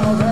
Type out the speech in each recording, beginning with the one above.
to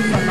Thank you.